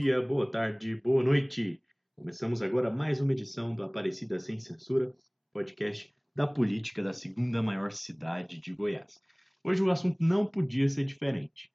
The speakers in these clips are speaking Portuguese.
dia, boa tarde, boa noite. Começamos agora mais uma edição do Aparecida Sem Censura, podcast da política da segunda maior cidade de Goiás. Hoje o assunto não podia ser diferente.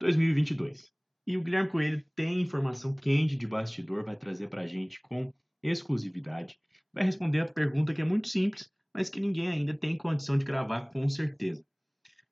2022. E o Guilherme Coelho tem informação quente de bastidor, vai trazer para a gente com exclusividade. Vai responder a pergunta que é muito simples, mas que ninguém ainda tem condição de gravar com certeza.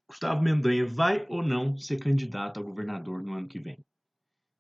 Gustavo Mendanha vai ou não ser candidato a governador no ano que vem?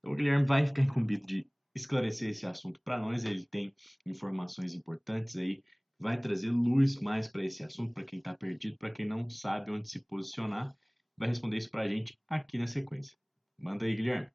Então, o Guilherme vai ficar incumbido de esclarecer esse assunto para nós. Ele tem informações importantes aí, vai trazer luz mais para esse assunto, para quem está perdido, para quem não sabe onde se posicionar. Vai responder isso para a gente aqui na sequência. Manda aí, Guilherme.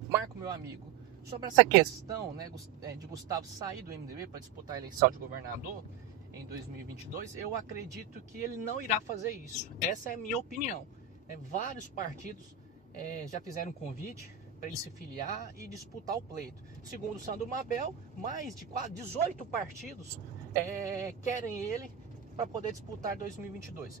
Marco, meu amigo, sobre essa questão né, é, de Gustavo sair do MDB para disputar a eleição de governador em 2022, eu acredito que ele não irá fazer isso. Essa é a minha opinião. É, vários partidos é, já fizeram convite para ele se filiar e disputar o pleito. Segundo Sandro Mabel, mais de 18 partidos é, querem ele para poder disputar 2022.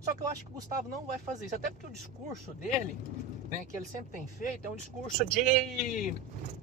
Só que eu acho que o Gustavo não vai fazer isso, até porque o discurso dele, né, que ele sempre tem feito, é um discurso de,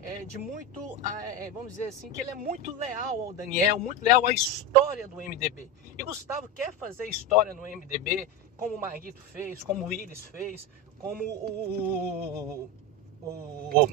é, de muito, é, vamos dizer assim, que ele é muito leal ao Daniel, muito leal à história do MDB. E Gustavo quer fazer história no MDB, como o Marguito fez, como o Iris fez, como o o,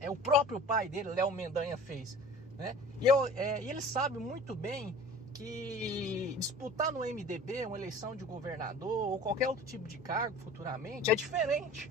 é, o próprio pai dele, Léo Mendanha, fez. Né? E, eu, é, ele sabe muito bem que disputar no MDB uma eleição de governador ou qualquer outro tipo de cargo futuramente é diferente.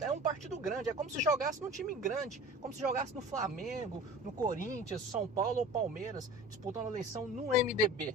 É um partido grande, é como se jogasse num time grande, como se jogasse no Flamengo, no Corinthians, São Paulo ou Palmeiras, disputando a eleição no MDB.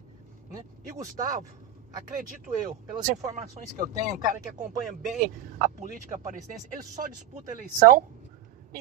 Né? E Gustavo, acredito eu, pelas informações que eu tenho, um cara que acompanha bem a política aparecidense, ele só disputa eleição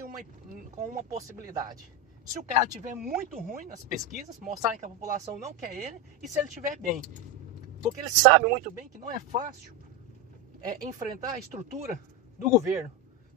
uma, com uma possibilidade. Se o cara tiver muito ruim nas pesquisas, mostrarem que a população não quer ele, e se ele tiver bem. Porque ele sabe muito bem que não é fácil é, enfrentar a estrutura do governo.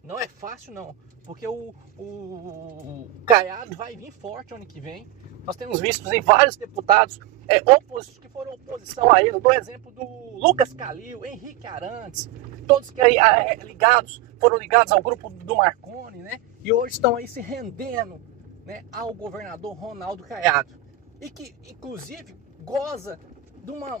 Não é fácil não, porque o, o, o Caiado vai vir forte ano que vem. Nós temos visto em vários deputados é, que foram oposição a ele. Dou exemplo do Lucas Calil, Henrique Arantes, todos que aí, é, ligados, foram ligados ao grupo do Marconi, né? E hoje estão aí se rendendo né, ao governador Ronaldo Caiado. E que, inclusive, goza de uma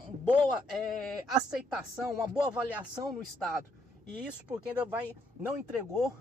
boa é, aceitação, uma boa avaliação no Estado. E isso porque ainda vai, não entregou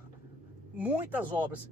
muitas obras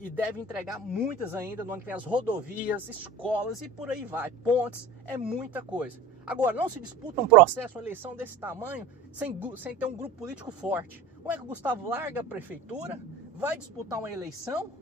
e deve entregar muitas ainda no ano que vem, as rodovias, escolas e por aí vai, pontes, é muita coisa. Agora, não se disputa um processo, uma eleição desse tamanho, sem, sem ter um grupo político forte. Como é que o Gustavo larga a prefeitura, vai disputar uma eleição,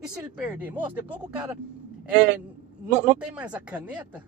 e se ele perder? Moço, depois que o cara é, não, não tem mais a caneta,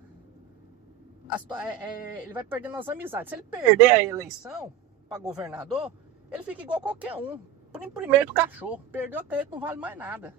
a, é, é, ele vai perdendo as amizades. Se ele perder a eleição para governador, ele fica igual qualquer um primeiro do cachorro. Perdeu a caneta, não vale mais nada.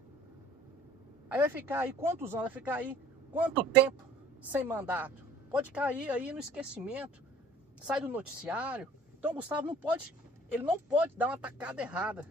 Aí vai ficar aí quantos anos? Vai ficar aí quanto tempo sem mandato? Pode cair aí no esquecimento, sai do noticiário. Então o Gustavo não pode, ele não pode dar uma tacada errada.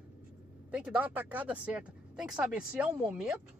Tem que dar uma tacada certa. Tem que saber se é um momento,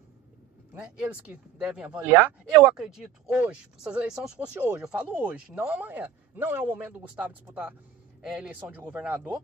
né? Eles que devem avaliar. Eu acredito hoje, se as eleições fossem hoje, eu falo hoje, não amanhã. Não é o momento do Gustavo disputar é, a eleição de governador,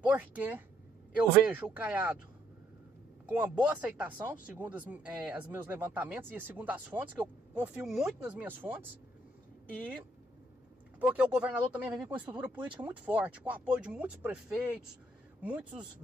porque eu vejo o Caiado com uma boa aceitação, segundo as, é, os meus levantamentos e segundo as fontes, que eu confio muito nas minhas fontes, e porque o governador também vai vir com uma estrutura política muito forte, com apoio de muitos prefeitos, muitos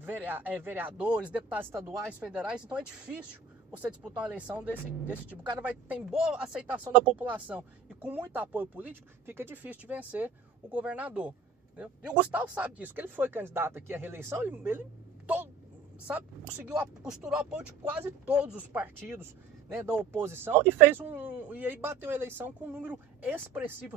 é, vereadores, deputados estaduais, federais, então é difícil você disputar uma eleição desse, desse tipo. O cara vai ter boa aceitação da população e com muito apoio político, fica difícil de vencer o governador. Entendeu? E o Gustavo sabe disso, que ele foi candidato aqui à reeleição, ele, ele todo, sabe, conseguiu costurar o apoio de quase todos os partidos né, da oposição e fez um. E aí bateu a eleição com um número expressivo,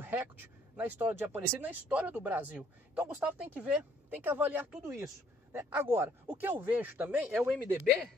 recorde na história de Aparecida, na história do Brasil. Então o Gustavo tem que ver, tem que avaliar tudo isso. Né? Agora, o que eu vejo também é o MDB,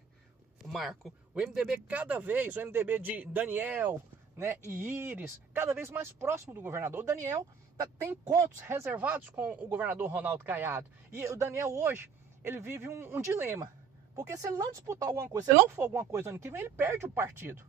Marco, o MDB cada vez, o MDB de Daniel né, e Iris, cada vez mais próximo do governador. O Daniel tem contos reservados com o governador Ronaldo Caiado. E o Daniel hoje, ele vive um, um dilema. Porque se ele não disputar alguma coisa, se ele não for alguma coisa ano que vem, ele perde o partido.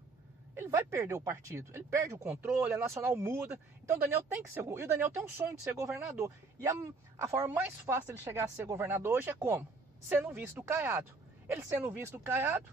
Ele vai perder o partido, ele perde o controle, a nacional muda. Então o Daniel tem que ser. E o Daniel tem um sonho de ser governador. E a, a forma mais fácil de ele chegar a ser governador hoje é como? sendo vice do Caiado. Ele sendo vice do Caiado,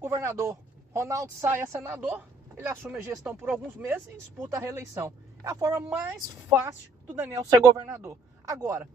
governador Ronaldo sai a senador, ele assume a gestão por alguns meses e disputa a reeleição. É a forma mais fácil do Daniel ser governador. Agora,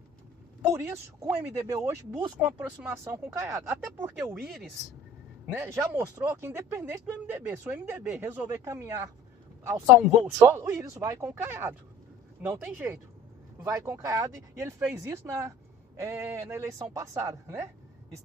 por isso, com o MDB hoje, busca uma aproximação com o Caiado. Até porque o Íris né, já mostrou que, independente do MDB, se o MDB resolver caminhar, alçar um voo solo, o Íris vai com o Caiado. Não tem jeito. Vai com o Caiado e ele fez isso na, é, na eleição passada, né?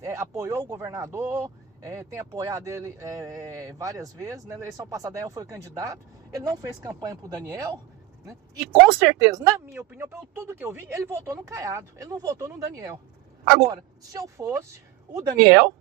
É, apoiou o governador, é, tem apoiado ele é, várias vezes. Na eleição passada, Daniel foi candidato. Ele não fez campanha para o Daniel, né? E com certeza, na minha opinião, pelo tudo que eu vi, ele votou no Caiado, ele não votou no Daniel. Agora, se eu fosse o Daniel,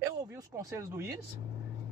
eu ouvi os conselhos do Íris,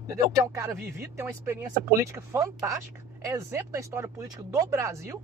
entendeu? Que é um cara vivido, tem uma experiência política fantástica, é exemplo da história política do Brasil,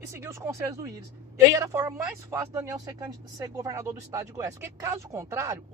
e seguir os conselhos do Íris. E aí era a forma mais fácil do Daniel ser, ser governador do estado de Goiás. Porque caso contrário,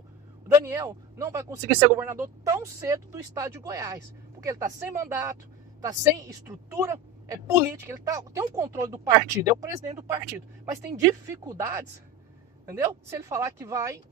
o Daniel não vai conseguir ser governador tão cedo do estado de Goiás. Porque ele está sem mandato, está sem estrutura é política, ele tá, tem um controle do partido, é o presidente do partido, mas tem dificuldades, entendeu? Se ele falar que vai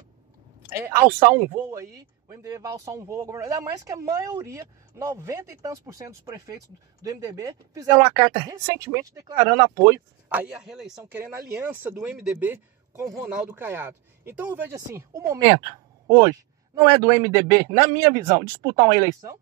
é, alçar um voo aí, o MDB vai alçar um voo ainda mais que a maioria, 90 e tantos por cento dos prefeitos do MDB fizeram uma carta recentemente declarando apoio aí à reeleição, querendo aliança do MDB com Ronaldo Caiado. Então eu vejo assim, o momento hoje não é do MDB, na minha visão, disputar uma eleição,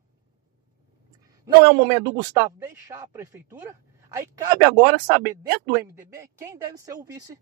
não é o momento do Gustavo deixar a prefeitura. Aí cabe agora saber, dentro do MDB, quem deve ser o vice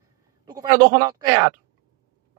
do governador Ronaldo Caiado.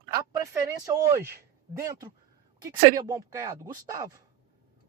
A preferência hoje, dentro, o que, que seria bom para o Caiado? Gustavo.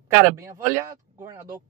Cara bem avaliado, governador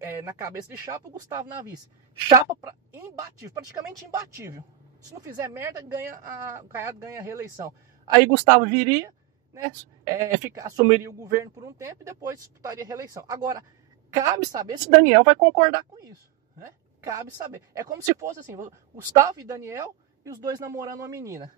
é, na cabeça de chapa, Gustavo na vice. Chapa pra, imbatível, praticamente imbatível. Se não fizer merda, ganha a, o Caiado ganha a reeleição. Aí Gustavo viria, né, é, fica, assumiria o governo por um tempo e depois disputaria a reeleição. Agora, cabe saber se Daniel vai concordar com isso. Né? Cabe saber. É como se fosse assim: Gustavo e Daniel e os dois namorando uma menina.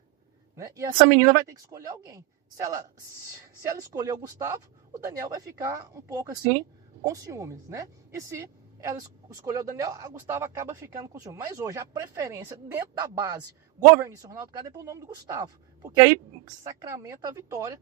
Né? E essa menina vai ter que escolher alguém. Se ela, se ela escolher o Gustavo, o Daniel vai ficar um pouco assim com ciúmes. Né? E se ela escolheu o Daniel, a Gustavo acaba ficando com ciúmes. Mas hoje a preferência dentro da base governista Ronaldo Cado é pelo nome do Gustavo. Porque aí sacramenta a vitória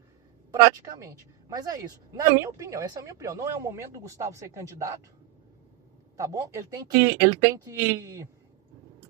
praticamente. Mas é isso. Na minha opinião, essa é a minha opinião. Não é o momento do Gustavo ser candidato, tá bom? Ele tem que, ele tem que,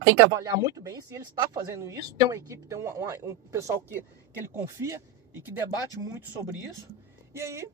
tem que avaliar muito bem se ele está fazendo isso. Tem uma equipe, tem uma, uma, um pessoal que, que ele confia e que debate muito sobre isso. E aí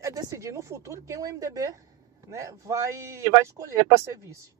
é decidir no futuro quem o MDB né, vai, vai escolher para ser vice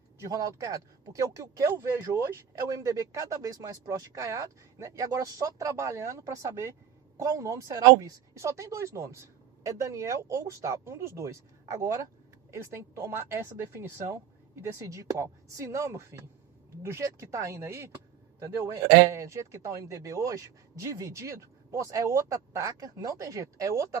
de Ronaldo Caiado. Porque o que, eu vejo hoje é o MDB cada vez mais próximo de Caiado, né, e agora só trabalhando para saber qual nome será o vice. E só tem dois nomes: é Daniel ou Gustavo, um dos dois. Agora, eles têm que tomar essa definição e decidir qual. Se não, meu filho, do jeito que tá indo aí, entendeu? É, do jeito que tá o MDB hoje, dividido, moça, é outra taca, não tem jeito, é outra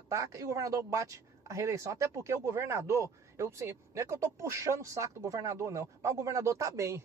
taca e o governador bate a reeleição. Até porque o governador, eu sim, não é que eu tô puxando o saco do governador, não, mas o governador tá bem.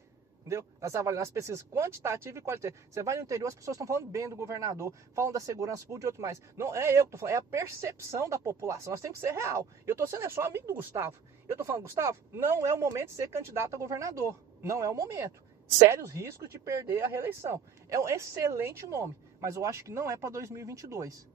Entendeu? Nós avaliamos as pesquisas quantitativas e qualitativas. Você vai no interior, as pessoas estão falando bem do governador, falam da segurança pública e outro mais. Não é eu que estou falando, é a percepção da população. Nós temos que ser real. Eu estou sendo só amigo do Gustavo. Eu estou falando, Gustavo, não é o momento de ser candidato a governador. Não é o momento. Sérios riscos de perder a reeleição. É um excelente nome, mas eu acho que não é para 2022.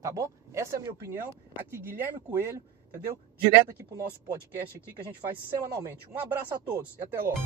Tá bom? Essa é a minha opinião. Aqui, Guilherme Coelho, entendeu? Direto aqui pro nosso podcast aqui que a gente faz semanalmente. Um abraço a todos e até logo.